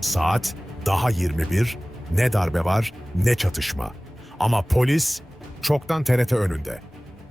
Saat daha 21, ne darbe var ne çatışma. Ama polis çoktan TRT önünde.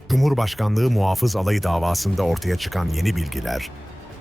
Cumhurbaşkanlığı muhafız alayı davasında ortaya çıkan yeni bilgiler,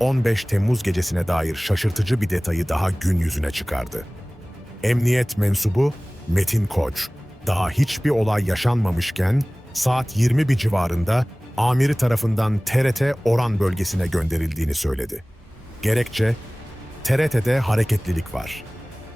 15 Temmuz gecesine dair şaşırtıcı bir detayı daha gün yüzüne çıkardı. Emniyet mensubu Metin Koç, daha hiçbir olay yaşanmamışken saat 21 civarında amiri tarafından TRT Oran bölgesine gönderildiğini söyledi. Gerekçe, TRT'de hareketlilik var.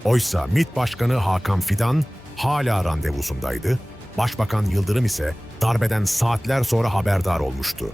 Oysa MİT Başkanı Hakan Fidan hala randevusundaydı. Başbakan Yıldırım ise darbeden saatler sonra haberdar olmuştu.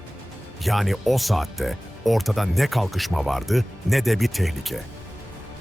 Yani o saatte ortada ne kalkışma vardı ne de bir tehlike.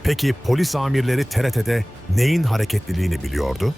Peki polis amirleri TRT'de neyin hareketliliğini biliyordu?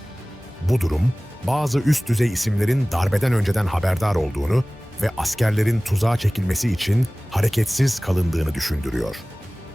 Bu durum bazı üst düzey isimlerin darbeden önceden haberdar olduğunu ve askerlerin tuzağa çekilmesi için hareketsiz kalındığını düşündürüyor.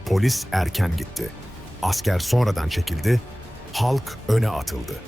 Polis erken gitti. Asker sonradan çekildi. Halk öne atıldı.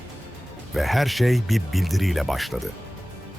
Ve her şey bir bildiriyle başladı.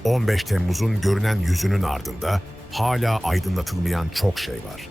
15 Temmuz'un görünen yüzünün ardında hala aydınlatılmayan çok şey var.